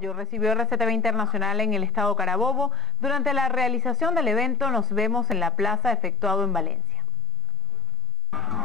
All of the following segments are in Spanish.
Recibió RCTV Internacional en el estado Carabobo. Durante la realización del evento nos vemos en la plaza efectuado en Valencia.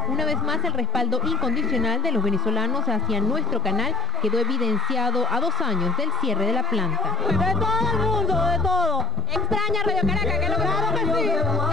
Una vez más el respaldo incondicional de los venezolanos hacia nuestro canal quedó evidenciado a dos años del cierre de la planta. De todo el mundo, de todo. Extraña Radio Caracas, que lo claro que sí.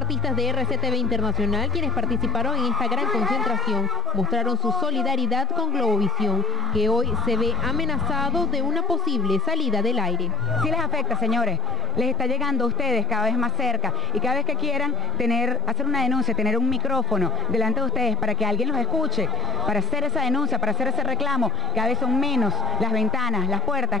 Artistas de RCTV Internacional, quienes participaron en esta gran concentración, mostraron su solidaridad con Globovisión, que hoy se ve amenazado de una posible salida del aire. Sí les afecta, señores. Les está llegando a ustedes cada vez más cerca y cada vez que quieran tener, hacer una denuncia, tener un micrófono delante de ustedes para que alguien los escuche, para hacer esa denuncia, para hacer ese reclamo, cada vez son menos las ventanas, las puertas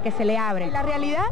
que se le abren. La realidad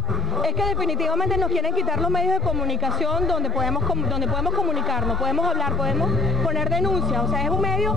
es que definitivamente nos quieren quitar los medios de comunicación donde podemos, donde podemos comunicarnos, podemos hablar, podemos poner denuncias. O sea, es un medio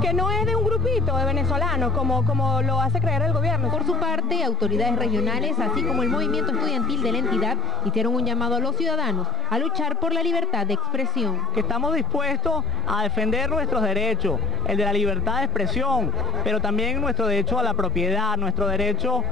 que no es de un grupito de venezolanos, como, como lo hace creer el gobierno. Por su parte, autoridades regionales, así como el movimiento estudiantil de la entidad, hicieron un llamado a los ciudadanos a luchar por la libertad de expresión. Que estamos dispuestos a defender nuestros derechos, el de la libertad de expresión, pero también nuestro derecho a la propiedad, nuestro derecho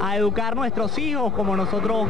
a educar nuestros hijos como nosotros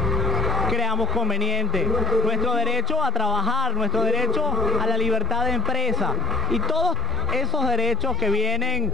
creamos conveniente, nuestro derecho a trabajar, nuestro derecho a la libertad de empresa y todos esos derechos que vienen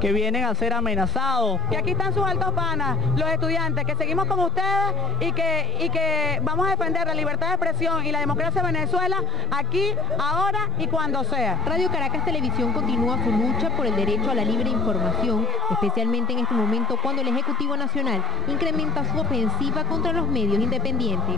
que vienen a ser amenazados. Y aquí están sus altos panas, los estudiantes, que seguimos con ustedes y que, y que vamos a defender la libertad de expresión y la democracia de Venezuela aquí, ahora y cuando sea. Radio Caracas Televisión continúa su lucha por el derecho a la libre información, especialmente en este momento cuando el Ejecutivo Nacional incrementa su ofensiva contra los medios independientes.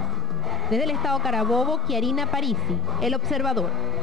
Desde el Estado Carabobo, Chiarina Parisi, El Observador.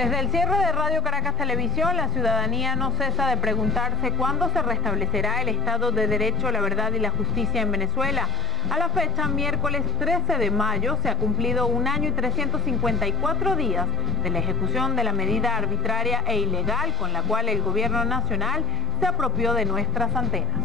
Desde el cierre de Radio Caracas Televisión, la ciudadanía no cesa de preguntarse cuándo se restablecerá el Estado de Derecho, la verdad y la justicia en Venezuela. A la fecha, miércoles 13 de mayo, se ha cumplido un año y 354 días de la ejecución de la medida arbitraria e ilegal con la cual el gobierno nacional se apropió de nuestras antenas.